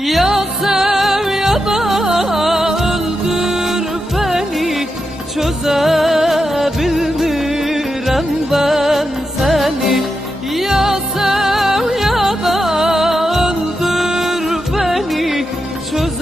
Ya sev ya da öldür beni Çözebilirim ben seni. Ya sev ya da öldür beni Çözebilirim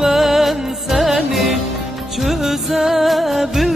ben seni. Çözebilirim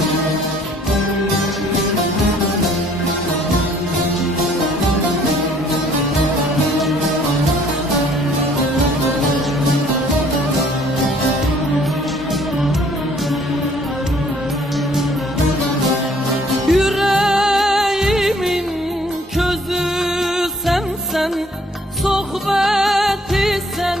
Sohbeti sen,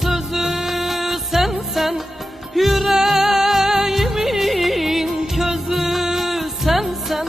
sözü sensen Yüreğimin közü sensen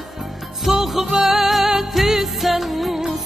Sohbeti sen,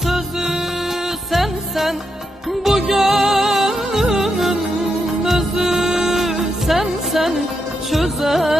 sözü sensen Bu gönlümün özü sensen Çözebilmirem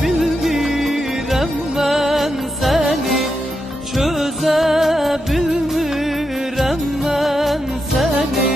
bilmirəm mən səni çözə bilmirəm mən səni